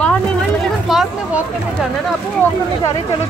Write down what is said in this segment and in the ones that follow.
बाहर नहीं निकले पार्क में वॉक करने जाना ना। आपको वॉक करने जा रहे चलो।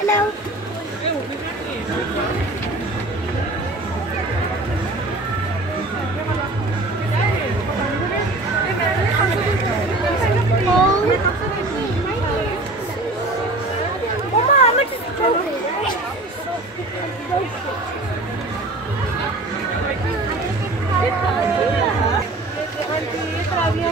Hello.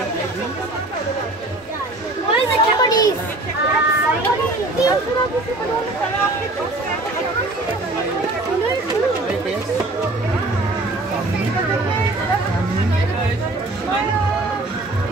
Why is the Japanese?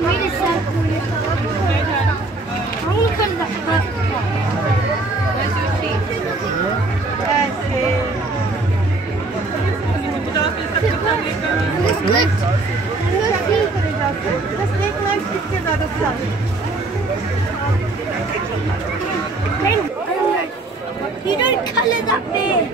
Made it sound want to cut that. See. You don't big.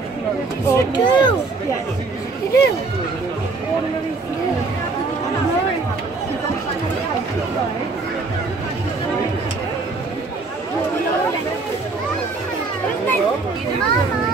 You do. You do. Eat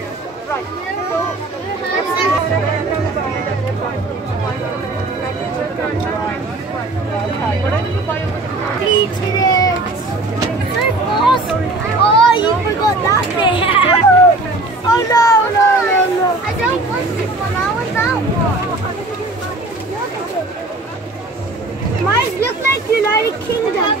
look like United Kingdom.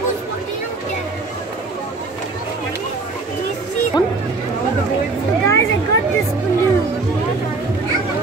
So guys, I got this balloon.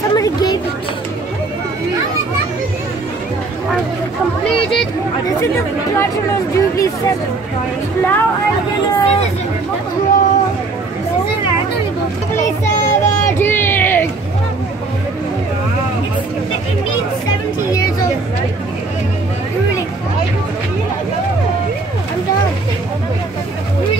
Somebody gave it. I've completed. This is the Platinum Jubilee set. Now I'm gonna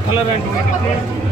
color and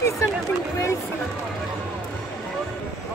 do something crazy.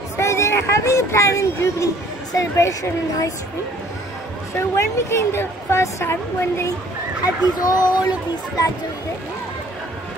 So they're having a Platinum Jubilee celebration in High Street. So when we came the first time, when they had these all of these flags over there,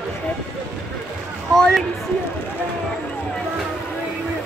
okay, all of the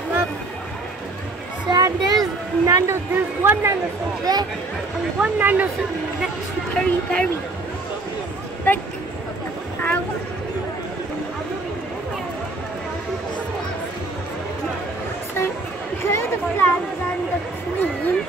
flags, so and there's Nando, there's one Nando's over there and one Nando's next to Perry Perry. Like, um, rather than the Queen.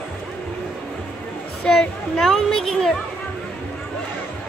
So now I'm making it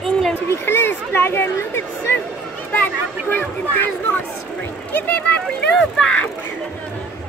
England to be colorless flag and look at so bad because it there's not a string. Give me my blue back!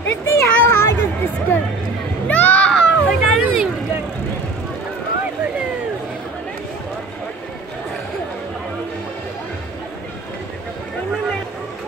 Let's see how high does this go. No! Wait, I don't even go. My blue!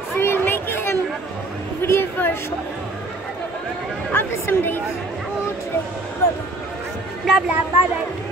So we'll make a video for a short. Some days, oh today, bye. Blah blah, bye bye.